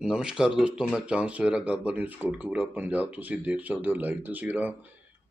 ਨਮਸਕਾਰ ਦੋਸਤੋ, ਮੈਂ ਚਾਂਦ ਸਵੇਰਾ ਗਾਬਰ ਨਿਊਜ਼ ਕੋਟਕਪੂਰਾ, ਪੰਜਾਬ। ਤੁਸੀਂ ਦੇਖ ਸਕਦੇ ਹੋ ਲਾਈਵ ਤਸਵੀਰਾਂ।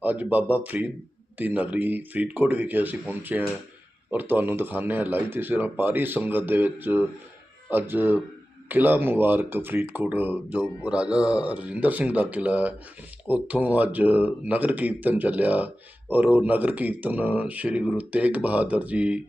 ਅੱਜ ਬਾਬਾ ਫਰੀਦ ਦੀ ਨਗਰੀ ਫਰੀਦਕੋਟ ਵਿਖੇ ਅਸੀਂ ਪਹੁੰਚੇ ਹਾਂ ਔਰ ਤੁਹਾਨੂੰ ਦਿਖਾਉਂਦੇ ਹਾਂ ਲਾਈਵ ਤਸਵੀਰਾਂ। ਪਾਰੀ ਸੰਗਤ ਦੇ ਵਿੱਚ ਅੱਜ ਕਿਲ੍ਹਾ ਮੁਬਾਰਕ ਫਰੀਦਕੋਟ, ਜੋ ਰਾਜਾ ਰਜਿੰਦਰ ਸਿੰਘ ਦਾ ਕਿਲ੍ਹਾ ਹੈ, ਉੱਥੋਂ ਅੱਜ ਨਗਰ ਕੀਰਤਨ ਚੱਲਿਆ ਔਰ ਉਹ ਨਗਰ ਕੀਰਤਨ ਸ੍ਰੀ ਗੁਰੂ ਤੇਗ ਬਹਾਦਰ ਜੀ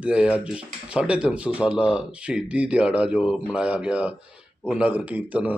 ਦੇ ਅੱਜ 350 ਸਾਲਾ ਸ਼ਹੀਦੀ ਦਿਹਾੜਾ ਜੋ ਮਨਾਇਆ ਗਿਆ, ਉਹ ਨਗਰ ਕੀਰਤਨ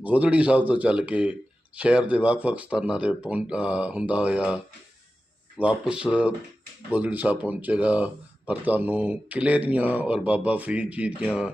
ਗੋਦੜੀ ਸਾਹਿਬ ਤੋਂ ਚੱਲ ਕੇ ਸ਼ਹਿਰ ਦੇ ਵੱਖ-ਵੱਖ ਸਥਾਨਾਂ ਤੇ ਪਹੁੰਚ ਹੁੰਦਾ ਹੋਇਆ, ਵਾਪਸ ਗੋਦੜੀ ਸਾਹਿਬ ਪਹੁੰਚੇਗਾ। ਪਰ ਤੁਹਾਨੂੰ ਕਿਲ੍ਹੇ ਦੀਆਂ ਔਰ ਬਾਬਾ ਫਰੀਦ ਜੀ ਦੀਆਂ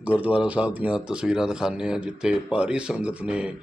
ਗੁਰਦੁਆਰਾ ਸਾਹਿਬ ਦੀਆਂ ਤਸਵੀਰਾਂ ਦਿਖਾਉਂਦੇ ਆ ਜਿੱਥੇ ਭਾਰੀ ਸੰਗਤ ਨੇ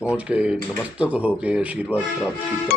ਪਹੁੰਚ ਕੇ ਨਮਸਤਕ ਹੋ ਕੇ ਆਸ਼ੀਰਵਾਦ ਪ੍ਰਾਪਤ ਕੀਤਾ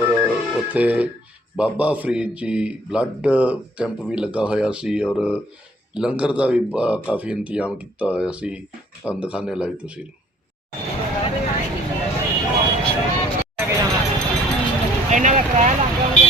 ਔਰ ਉੱਥੇ ਬਾਬਾ ਫਰੀਦ ਜੀ ਬਲੱਡ ਕੈਂਪ ਵੀ ਲੱਗਾ ਹੋਇਆ ਸੀ ਔਰ ਲੰਗਰ ਦਾ ਵੀ ਕਾਫੀ ਇੰਤਜ਼ਾਮ ਕੀਤਾ ਹੋਇਆ ਸੀ। ਤੁਹਾਨੂੰ ਦਿਖਾਣੇ ਲਾਈਵ ਤੁਸੀਂ। ਇਹਨਾਂ ਦਾ ਕਿਰਾਇਆ ਲੱਗ ਗਿਆ ਉਹਦੇ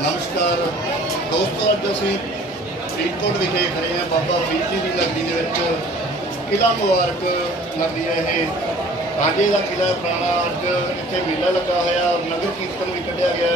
ਨਮਸਕਾਰ ਦੋਸਤੋ ਅੱਜ ਅਸੀਂ ਫਰੀਦਕੋਟ ਵਿਖੇ ਖੜੇ ਹਾਂ ਬਾਬਾ ਫਰੀਦ ਜੀ ਦੀ ਨਗਰੀ ਦੇ ਵਿੱਚ ਕਿਲ੍ਹਾ ਮੁਬਾਰਕ ਨਗਰੀ ਹੈ ਇਹ ਰਾਜੇ ਦਾ ਕਿਲ੍ਹਾ ਪੁਰਾਣਾ ਅੱਜ ਇੱਥੇ ਮੇਲਾ ਲੱਗਾ ਹੋਇਆ, ਨਗਰ ਕੀਰਤਨ ਵੀ ਕੱਢਿਆ ਗਿਆ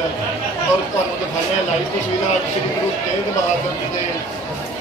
ਔਰ ਤੁਹਾਨੂੰ ਦਿਖਾਉਂਦੇ ਹਾਂ ਲਾਈਵ ਤਸਵੀਰਾਂ। ਅੱਜ ਸ੍ਰੀ ਗੁਰੂ ਤੇਗ ਬਹਾਦਰ ਜੀ ਦੇ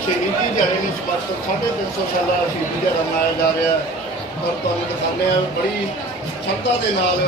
ਸ਼ਹੀਦੀ ਦਿਹਾੜੇ ਨੂੰ ਸਮਰਪਿਤ 350 ਸਾਲਾ ਸ਼ਹੀਦੀ ਦਿਹਾੜਾ ਮਨਾਇਆ ਜਾ ਰਿਹਾ ਔਰ ਤੁਹਾਨੂੰ ਦਿਖਾਉਂਦੇ ਹਾਂ ਬੜੀ ਸ਼ਰਧਾ ਦੇ ਨਾਲ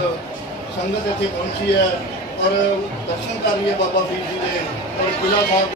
ਸੰਗਤ ਇੱਥੇ ਪਹੁੰਚੀ ਹੈ। ਔਰ ਦਰਸ਼ਨ ਕਰ ਲਈਏ ਬਾਬਾ ਫਰੀਦ ਜੀ ਦੇ ਔਰ ਕਿਲ੍ਹਾ ਸਾਹਿਬ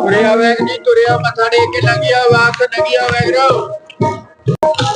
ਤੁਰਿਆ ਵੈਗ ਜੀ, ਤੁਰਿਆ ਮੱਥਾ ਟੇਕ ਕੇ ਲੰਘਿਆ ਵਾਪਸ ਨਗਿਆ ਵੈਗ ਰੋ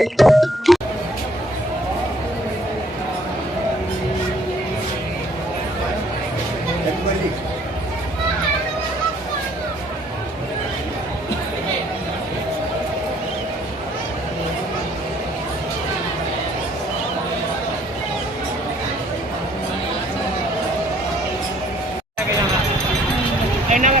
ਇਹਨਾਂ ਦਾ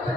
ਤੁਸੀਂ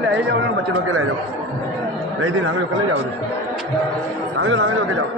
ਲੈ ਜਾਓ ਉਹਨਾਂ ਨੂੰ ਬੱਚੇ ਲੋਕ ਕੇ ਲੈ ਜਾਓ। ਨਹੀਂ ਦੀ ਲੰਘ ਜਾਓ ਜਾਓ ਤੁਸੀਂ। ਲੰਘ ਜਾਓ ਲੰਘ ਜਾਓ, ਅੱਗੇ ਜਾਓ।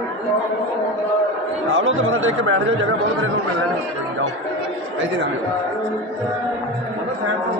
ਆਪ ਲੋ ਤਾਂ ਬੰਦਾ ਟੇਕ ਕੇ ਬੈਠ ਜਾਓ, ਜਗ੍ਹਾ ਬਹੁਤ ਤੇਰੇ ਨੂੰ ਮਿਲ ਲੈਣੀ ਜਾਓ। ਨਹੀਂ ਦੀ ਲੰਘ ਜਾਓ। ਉਹਦਾ ਤੋਂ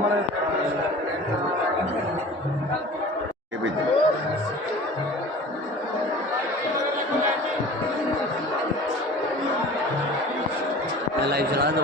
ਲਾਈਵ ਚਲਾ ਦੋ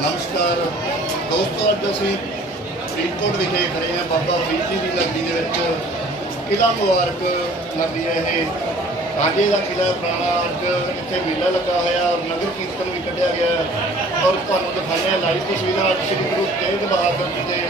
ਨਮਸਕਾਰ। ਦੋਸਤੋ, ਅੱਜ ਅਸੀਂ ਫਰੀਦਕੋਟ ਵਿਖੇ ਖੜੇ ਹਾਂ। ਬਾਬਾ ਫਰੀਦ ਜੀ ਦੀ ਨਗਰੀ ਦੇ ਵਿੱਚ ਕਿਲ੍ਹਾ ਮੁਬਾਰਕ ਨਗਰੀ ਹੈ ਇਹ। ਰਾਜੇ ਦਾ ਕਿਲਾ ਪੁਰਾਣਾ ਅੱਜ ਇੱਥੇ ਮੇਲਾ ਲੱਗਾ ਹੋਇਆ ਔਰ ਨਗਰ ਕੀਰਤਨ ਵੀ ਕੱਢਿਆ ਗਿਆ ਔਰ ਤੁਹਾਨੂੰ ਦਿਖਾਉਂਦੇ ਹਾਂ ਲਾਈਵ ਤਸਵੀਰਾਂ। ਅੱਜ ਸ੍ਰੀ ਗੁਰੂ ਤੇਗ ਬਹਾਦਰ ਜੀ ਦੇ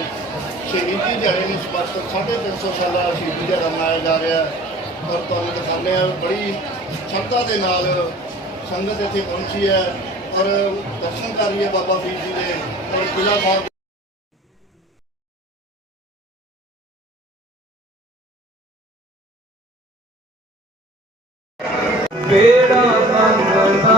ਸ਼ਹੀਦੀ ਦਿਹਾੜੇ ਨੂੰ ਸਮਰਪਿਤ 350 ਸਾਲਾ ਸ਼ਹੀਦੀ ਦਿਹਾੜਾ ਮਨਾਇਆ ਜਾ ਰਿਹਾ ਹੈ। ਔਰ ਤੁਹਾਨੂੰ ਦਿਖਾਉਂਦੇ ਹਾਂ ਬੜੀ ਸ਼ਰਧਾ ਦੇ ਨਾਲ ਸੰਗਤ ਇੱਥੇ ਪਹੁੰਚੀ ਹੈ। ਔਰ ਦਰਸ਼ਨ ਕਰ ਰਹੀ ਹੈ ਬਾਬਾ ਫਰੀਦ ਜੀ ਦੇ। ਔਰ ਕਿਲਾ ਸਾਹਿਬ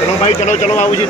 ਚਲੋ ਭਾਈ ਚਲੋ ਚਲੋ, ਆਓ ਜੀ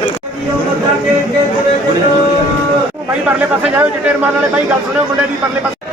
ਭਾਈ ਪਰਲੇ ਪਾਸੇ ਜਾਓ ਚਿੱਟੇ ਰਮਾਨ ਵਾਲੇ ਭਾਈ ਗੱਲ ਸੁਣਿਓ, ਮੁੰਡੇ ਦੀ ਪਰਲੇ ਪਾਸੇ।